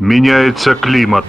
Міняється клімат.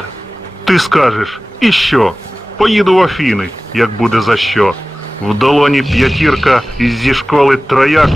Ти скажеш, і що? Поїду в Афіни, як буде за що. В долоні п'ятірка із зі школи трояк,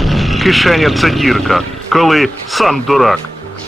кишеня це дірка, коли сам дурак.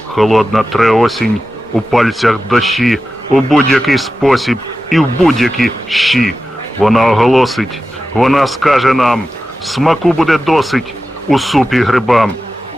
Холодна тре осінь, у пальцях дощі, у будь-який спосіб і в будь-які щі. Вона оголосить, вона скаже нам, смаку буде досить у супі грибам.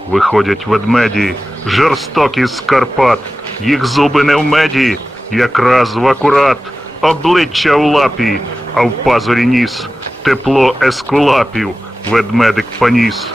Виходять ведмеді, жорстокі з Карпат, їх зуби не в меді, якраз в акурат, обличчя в лапі, а в пазурі ніс, тепло ескулапів, ведмедик поніс.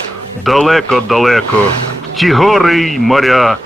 Далеко-далеко, в ті гори й моря,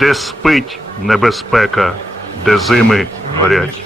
де спить небезпека, де зими горять.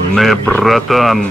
Не братан,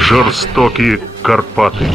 жорстокі Карпати.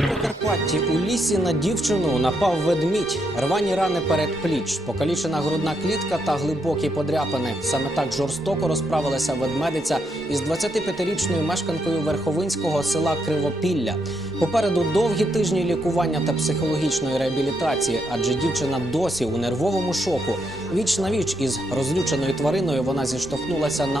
У Карпатті у лісі на дівчину напав ведмідь, рвані рани перед пліч, покалічена грудна клітка та глибокі подряпини. Саме так жорстоко розправилася ведмедиця із 25-річною мешканкою Верховинського села Кривопілля. Попереду довгі тижні лікування та психологічної реабілітації, адже дівчина досі у нервовому шоку. Віч на віч із розлюченою твариною вона зіштовхнулася на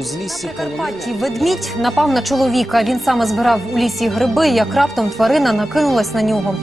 узліссі Прикарпатті ведмідь напав на чоловіка. Він саме збирав у лісі гриби, як раптом тварина накинулась на нього.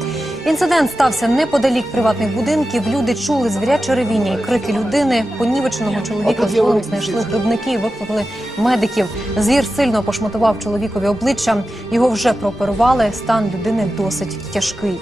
Інцидент стався неподалік приватних будинків. Люди чули звіряче ревіння і крики людини. Понівеченого чоловіка згодом знайшли грибники і викликали медиків. Звір сильно пошматував чоловікові обличчя. Його вже прооперували. Стан людини досить тяжкий.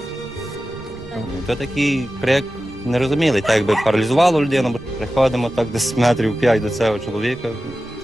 То такий крик нерозумілий, так якби паралізувало людину. бо Приходимо так десь метрів 5 до цього чоловіка,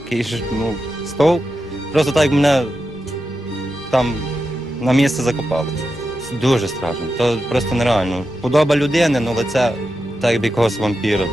такий ж ну, стов. Просто так мене там на місце закопали. Дуже страшно. То просто нереально. Подоба людини, ну лице так якби якогось вампіра.